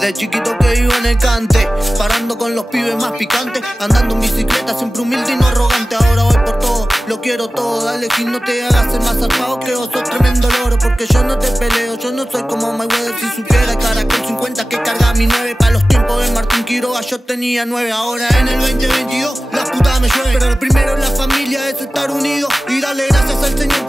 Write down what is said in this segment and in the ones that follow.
Desde chiquito que iba en el cante, parando con los pibes más picantes, andando en bicicleta, siempre humilde y no arrogante. Ahora voy por todo, lo quiero todo. Dale, que no te hagas el más zarpado que vos sos tremendo loro. Porque yo no te peleo, yo no soy como Mayweather. Si supiera cara con 50 que carga mi 9 para los tiempos de Martín Quiroga, yo tenía 9. Ahora en el 2022, las putas me llueven. Pero lo primero en la familia es estar unidos y darle gracias al Señor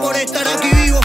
por estar aquí vivo.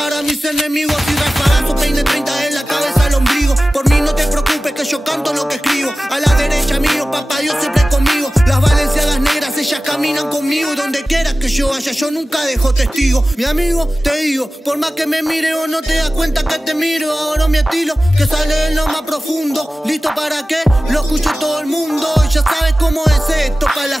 Mis enemigos y su peine 30 en la cabeza al ombligo. Por mí no te preocupes que yo canto lo que escribo. A la derecha mío, papá Dios siempre conmigo. Las valencianas negras, ellas caminan conmigo. Donde quieras que yo vaya, yo nunca dejo testigo. Mi amigo, te digo, por más que me mire o no te das cuenta que te miro. Ahora mi estilo, que sale en lo más profundo. ¿Listo para qué? Lo escuche todo el mundo. Y ya sabes cómo es esto. Para la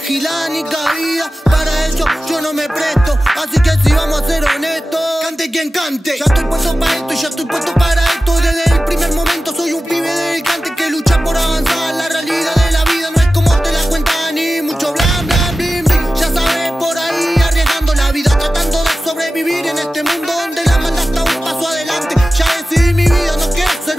gilánica vida, para eso yo no me presto. Así que si vamos a ser honestos, cante quien cante. Ya estoy puesto para esto y ya estoy puesto para esto. Desde el primer momento soy un pibe del cante que lucha por avanzar. La realidad de la vida no es como te la cuentan ni mucho blan, blan, blim, blim. Ya sabes por ahí arriesgando la vida, tratando de sobrevivir en este mundo donde la maldad está un paso adelante. Ya decidí mi vida, no quiero ser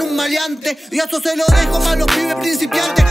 un maleante. Y eso se lo dejo a los pibes principiantes.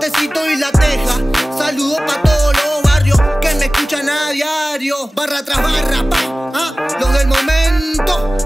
Y la teja. Saludos para todos los barrios que me escuchan a diario. Barra tras barra, pa, ah, los del momento.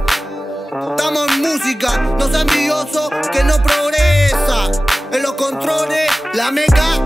Estamos en música, no seas envidioso que no progresa. En los controles, la meca